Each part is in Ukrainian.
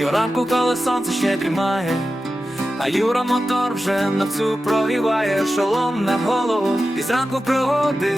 Щоранку, коли сонце ще дрімає, а Юра мотор вже новцю прогріває шолом на голову, і зранку пригоди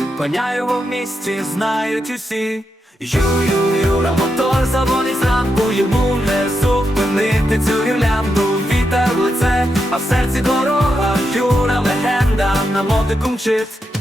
його в місті знають усі. Ю-ю, Юра мотор заводить зранку, йому не зупинити цю гірлянду Вітер в лице, а в серці дорога, Юра легенда на мотику мчить.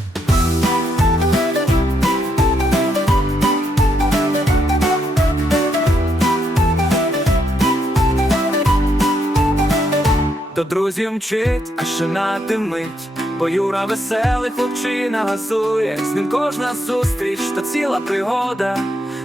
До друзів мчить, а ще димить Бо Юра веселий хлопчина газує. З ним кожна зустріч та ціла пригода.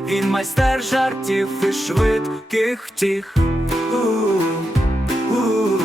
Він майстер жартів і швидких у-у-у.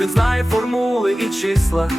Він знає формули і числа.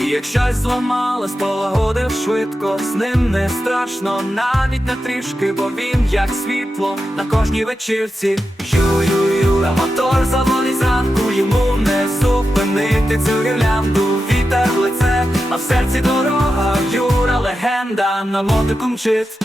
І як щось зламалось, полагодив швидко. З ним не страшно, навіть не трішки, бо він як світло на кожній вечірці. Ю-ю-ю, а мотор заводить зранку, йому не зупинити цю гірлянду. Вітер в лице, а в серці дорога, Юра легенда на мотику мчить.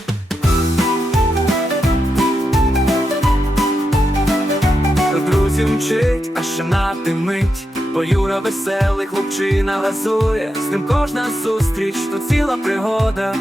Друзів мчить, а ще димить. Бо Юра веселий хлопчина газує. З ним кожна зустріч, то ціла пригода.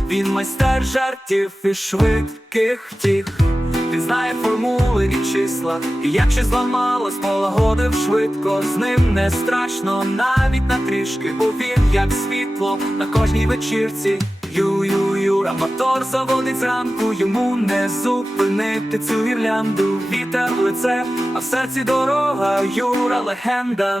Він майстер жартів і швидких втіх Він знає формули і числа. І як щось зламалось, полагодив швидко. З ним не страшно, навіть на трішки. Бо він як світло на кожній вечірці. Ю-ю-ю, а мотор заводить зранку, йому не зупинити цю гірлянду. Вітер в лице, а в серці дорога, Юра легенда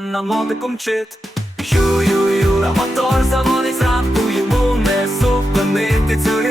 на мотику мчить Ю-ю-ю, а мотор заводить зранку, йому не зупинити цю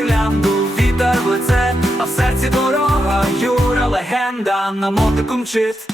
а в серці дорога, Юра легенда на мотику мчить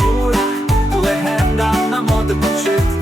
Юра, легенда на мотику мчить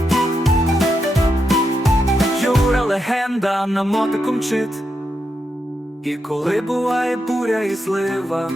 Юра легенда на мотику мчить І коли буває буря і злива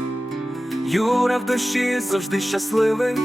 Юра в душі завжди щасливий.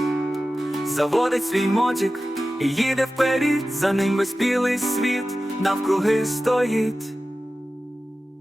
Заводить свій мотик і їде вперед, за ним весь білий світ навкруги стоїть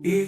І